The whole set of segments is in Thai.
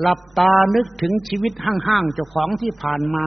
หลับตานึกถึงชีวิตห้างๆเจ้าของที่ผ่านมา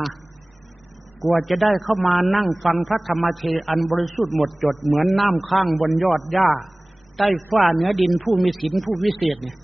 กลัวจะได้เข้ามานั่งฟังพระธรรมเทอันบริสุทธิ์หมดจดเหมือนน้ำข้างบนยอดหญ้า ใต้ฝ้าเนื้อดินผู้มีศีลผู้วิเศษเนี่ย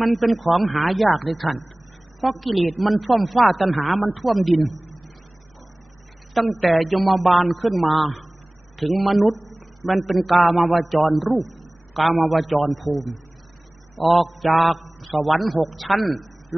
มันเป็นของหายากเลยท่าน เพราะกิเลสมันท่วมฟ้าตันหามันท่วมดิน ตั้งแต่ยมบาลขึ้นมาถึงมนุษย์มันเป็นกามาวจรรูป กามาวจรภูมิ ออกจากสวรรค์หกชั้น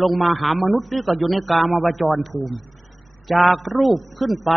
ลงมาหามนุษย์นี่ก็อยู่ในกามาวจรภูมิ จากรูปขึ้นไป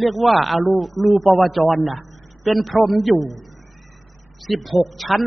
เรียกว่าอารูรูปวจรน่ะ เป็นพรหมอยู่สิบหกชั้น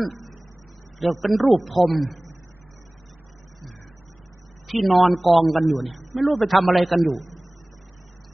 เรียกเป็นรูปพรหมที่นอนกองกันอยู่เนี่ย ไม่รู้ไปทำอะไรกันอยู่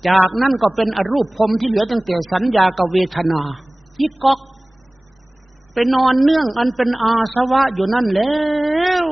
จากนั้นก็เป็นอรูปพรหมที่เหลือตั้งแต่สัญญากับเวทนายิกก๊อกไปนอนเนื่องอันเป็นอาสวะอยู่นั่นแล้ว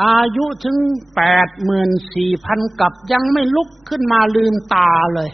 อายุถึงแปดหมื่นสี่พันกับยังไม่ลุกขึ้นมาลืมตาเลย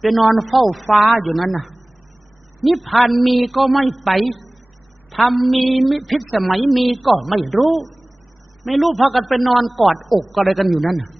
ไปนอนเฝ้าฟ้าอยู่นั่นน่ะ นิพพานมีก็ไม่ไปทำมีพิษสมัยมีก็ไม่รู้ ไม่รู้พากันไปนอนกอดอกอะไรกันอยู่นั่นน่ะ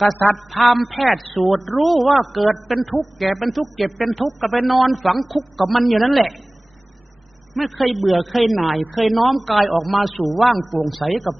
กษัตริย์พามแพทย์สูตรรู้ว่าเกิดเป็นทุกข์แก่เป็นทุกข์เจ็บเป็นทุกข์ก็ไปนอนฝังคุกกับมันอยู่นั่นแหละ ไม่เคยเบื่อเคยหน่าย เคยน้อมกายออกมาสู่ว่างโปร่งใสกับ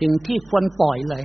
สิ่งที่ควรปล่อยเลย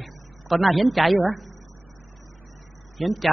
ก็น่าเห็นใจเหรอเห็นใจ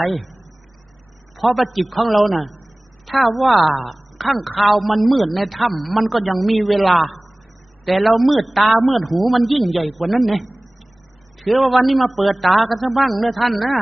เพราะประจิตของเรานะ่ะ ถ้าว่าข้างข่าวมันมืดในถ้ำมันก็ยังมีเวลา แต่เรามืดตามืดหูมันยิ่งใหญ่กว่านั้นไงถือว่าวันนี้มาเปิดตากันซะบ้างเนื้อท่านนะ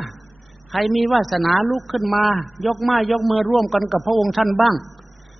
ใครมีวาสนาลุกขึ้นมา ยกมายกมือร่วมกันกับพระองค์ท่านบ้าง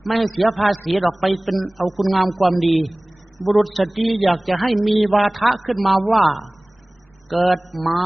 ไม่ให้เสียภาษีออกไปเป็นเอาคุณงามความดี บุรุษสตรีอยากจะให้มีวาทะขึ้นมาว่า เกิดมา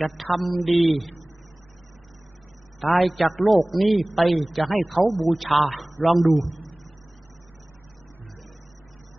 จะทำดี ตายจากโลกนี้ไปจะให้เขาบูชาลองดู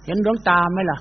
เห็นดวงตาไหมล่ะ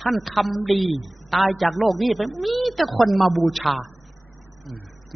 ท่านทำดี ตายจากโลกนี้ไปมีแต่คนมาบูชา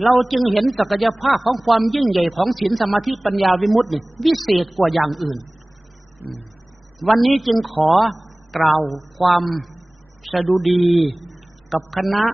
เราจึงเห็นศักยภาพของความยิ่งใหญ่ของศีลสมาธิปัญญาวิมุตตินี่วิเศษกว่าอย่างอื่น วันนี้จึงขอกล่าวความสดุดีกับคณะ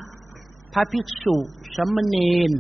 พระภิกษุสมณเณร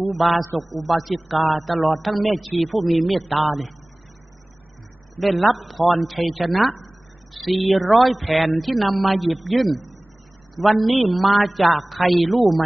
อุบาสกอุบาสิกาตลอดทั้งแม่ชีผู้มีเมตตาเนี่ยได้รับพรชัยชนะสี่ร้อยแผ่นที่นำมาหยิบยื่น วันนี้มาจากใครรู้ไหม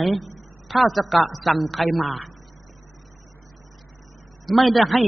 ถ้าสกะสั่งใครมา ไม่ได้ให้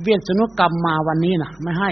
เวียนสนุกรรมมาวันนี้นะไม่ให้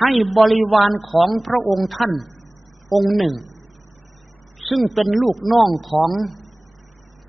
ให้บริวารของพระองค์ท่าน องค์หนึ่ง ซึ่งเป็นลูกน้องของ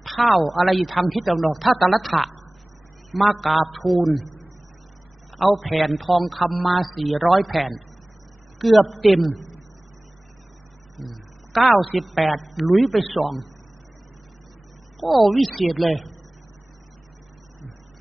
เท่าอะไรทางทิศตะวันออกท่าตลัทะมากราบทูล เอาแผ่นทองคำมาสี่ร้อยแผ่น เกือบเต็ม เก้าสิบแปดลุยไปสองโอ้วิเศษเลย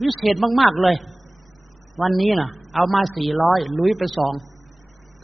วิเศษมาก ๆ เลย วันนี้นะเอามาสี่ร้อยลุยไปสอง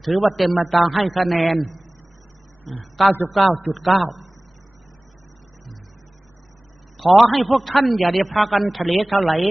ถือว่าเต็มมาตาให้คะแนนเก้าสิบเก้าจุดเก้าขอให้พวกท่านอย่าได้พากันทะเลทลาย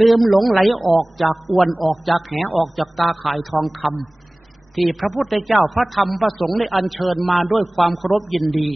ลืมหลงไหลออกจากอวนออกจากแหออกจากตาข่ายทองคำ ที่พระพุทธเจ้าพระธรรมพระสงฆ์ได้อัญเชิญมาด้วยความเคารพยินดี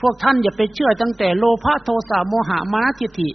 พวกท่านอย่าไปเชื่อตั้งแต่โลภะโทสะโมหะมาทิฐิ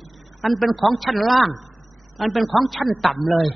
อันเป็นของชั้นล่าง อันเป็นของชั้นต่ำเลย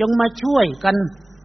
จงมาช่วยกัน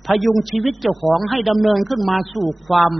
พยุงชีวิตเจ้าของให้ดำเนินขึ้นมาสู่ความ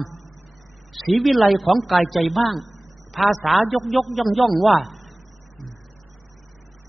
สีวิไลของกายใจบ้าง ภาษายกยกย่องย่องว่า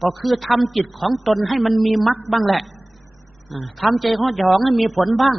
ก็คือทำจิตของตนให้มันมีมรรคบ้างแหละทำใจของเจ้าของให้มีผลบ้าง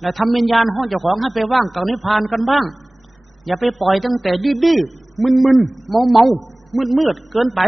แล้วทำวิญญาณของเจ้าของให้ไปว่างกับนิพพานกันบ้าง อย่าไปปล่อยตั้งแต่ดื้อมึนมึนเมาเมามืดมืดเกินไป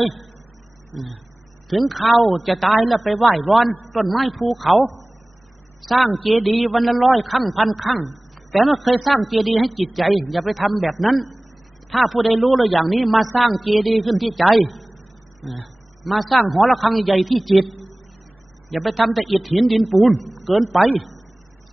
ถึงเขาจะตายแล้วไปไหว้วอนต้นไม้ภูเขา สร้างเจดีย์วันละร้อยครั้งพันครั้งแต่ไม่เคยสร้างเจดีย์ให้จิตใจ อย่าไปทำแบบนั้น ถ้าผู้ใดรู้เลยอย่างนี้ มาสร้างเจดีย์ขึ้นที่ใจมาสร้างหอระฆังใหญ่ที่จิต อย่าไปทำแต่อิฐหินดินปูนเกินไป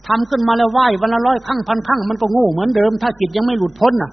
ทำขึ้นมาแล้วไหว้วันละร้อยครั้งพันครั้งมันก็โง่เหมือนเดิม ถ้าจิตยังไม่หลุดพ้นน่ะ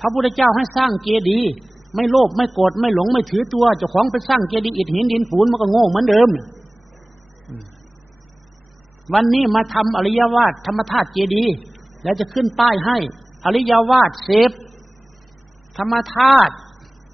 พระพุทธเจ้าให้สร้างเจดีย์ไม่โลภไม่โกรธไม่หลงไม่ถือตัวเจ้าของไปสร้างเจดีย์อิฐหินดินปูนมันก็โง่เหมือนเดิมวันนี้มาทำอริยวาสธรรมธาตุเจดีย์แล้วจะขึ้นป้ายให้ อริยวาสเสพธรรมธาตุ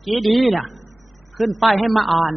เจดีย์เนี่ยขึ้นป้ายให้มาอ่าน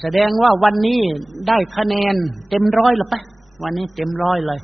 แสดงว่าวันนี้ได้คะแนนเต็มร้อยหรือปะ วันนี้เต็มร้อยเลย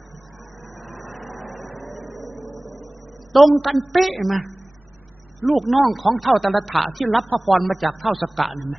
ตรงกันเป๊ะไหมลูกน้องของเท่าตะลถะที่รับพระพรมาจากเท่าสกะนี่ไหม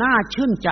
น่าชื่นใจ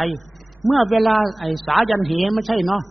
เมื่อเวลาไอ้สายันเหไม่ใช่เนาะ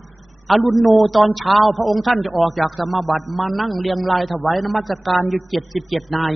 อรุณโนตอนเช้าพระองค์ท่านจะออกจากสมาบัติมานั่งเรียงรายถวายนมัสการอยู่เจ็ดสิบเจ็ดนาย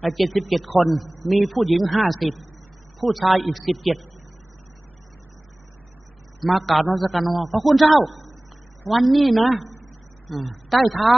ไอ้เจ็ดสิบเจ็ดคน มีผู้หญิงห้าสิบผู้ชายอีกสิบเจ็ด มากราบนมัสการว่าพระคุณเจ้า วันนี้นะใต้เท้า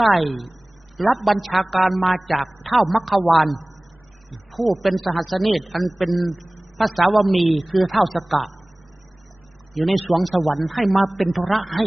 ได้รับบัญชาการมาจากเท่ามัคควานผู้เป็นสหัสเนตอันเป็นภาษาวมีคือเท่าสกะ อยู่ในสวงสวรรค์ให้มาเป็นธุระให้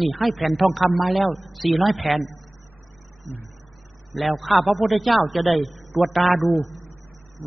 นี่ให้แผ่นทองคำมาแล้วสี่ร้อยแผ่นแล้วข้าพระพุทธเจ้าจะได้ตรวจตาดู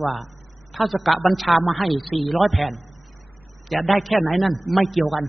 ว่าท่าสกะบัญชามาให้สี่ร้อยแผ่น จะได้แค่ไหนนั่นไม่เกี่ยวกัน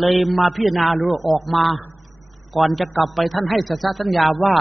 เลยมาพิจารณาหรือออกมา ก่อนจะกลับไปท่านให้สัจสัญญาว่า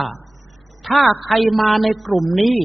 ถ้าใครมาในกลุ่มนี้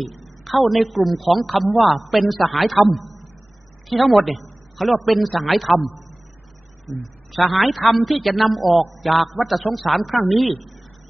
เข้าในกลุ่มของคำว่าเป็นสหายธรรม ที่ทั้งหมดเนี่ยเขาเรียกว่าเป็นสหายธรรมสหายธรรมที่จะนำออกจากวัฏสงสารครั้งนี้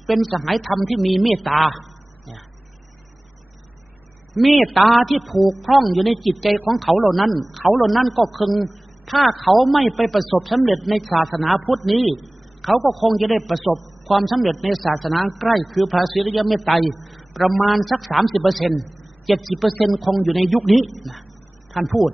เป็นสหายธรรมที่มีเมตตาเมตตาที่ผูกคล้องอยู่ในจิตใจของเขาเหล่านั้น เขาเหล่านั้นก็คึง ถ้าเขาไม่ไปประสบสำเร็จในศาสนาพุทธนี้ เขาก็คงจะได้ประสบความสำเร็จในศาสนาใกล้คือพระศิริยเมตไตรประมาณสักสามสิบเปอร์เซ็นเจ็ดสิบเปอร์เซ็นคงอยู่ในยุคนี้นะท่านพูด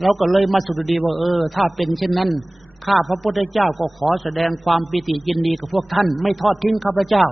แล้วก็เลยมาสุดดีว่าเออ ถ้าเป็นเช่นนั้นข้าพระพุทธเจ้าก็ขอแสดงความปิติยินดีกับพวกท่าน ไม่ทอดทิ้งข้าพเจ้า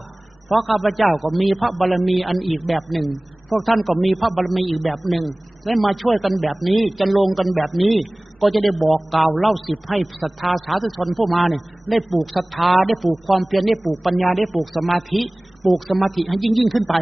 เพราะข้าพเจ้าก็มีพระบารมีอันอีกแบบหนึ่ง พวกท่านก็มีพระบารมีอีกแบบหนึ่งได้มาช่วยกันแบบนี้จะลงกันแบบนี้ ก็จะได้บอกกล่าวเล่าสิบให้ศรัทธาสาธุชนผู้มาเนี่ยได้ปลูกศรัทธาได้ปลูกความเพียรได้ปลูกปัญญาได้ปลูกสมาธิ ปลูกสมาธิให้ยิ่งยิ่งขึ้นไป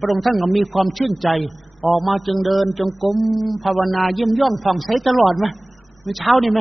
พระองค์ท่านก็มีความชื่นใจ ออกมาจึงเดินจงกรมภาวนาเยี่ยมย่องผ่องใสตลอดไหมเมื่อเช้านี่ไหม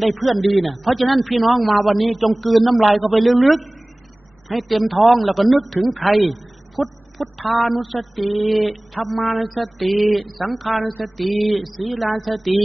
ได้เพื่อนดีเนะ่ะ เพราะฉะนั้นพี่น้องมาวันนี้จงกืนน้ำลายเข้าไปลึกๆให้เต็มท้องแล้วก็นึกถึงใคร พุทธานุสติธรรมานุสติ สังขานุสติ ศีลานุสติ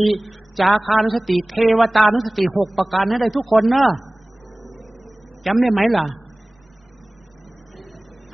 จาคานุสติ เทวตานุสติหกประการให้ได้ทุกคนเนอะจำได้ไหมล่ะ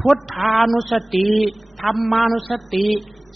พุทธานุสติธรรมานุสติ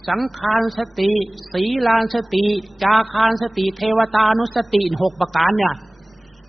สังขารสติ ศีลานสติ จาคารสติ เทวตานุสติหกประการเนี่ย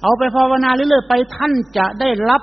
เอาไปภาวนาเรื่อยๆไปท่านจะได้รับ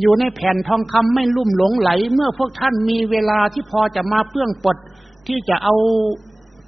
อยู่ในแผ่นทองคำไม่ลุ่มหลงไหล เมื่อพวกท่านมีเวลาที่พอจะมาเพื่องปลดที่จะเอา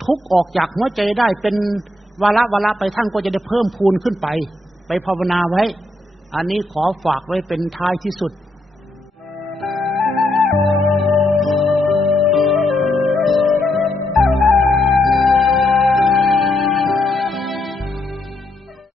ทุกออกจากหัวใจได้เป็นวาระวาระไปท่านก็จะได้เพิ่มพูนขึ้นไป ไปภาวนาไว้ อันนี้ขอฝากไว้เป็นท้ายที่สุด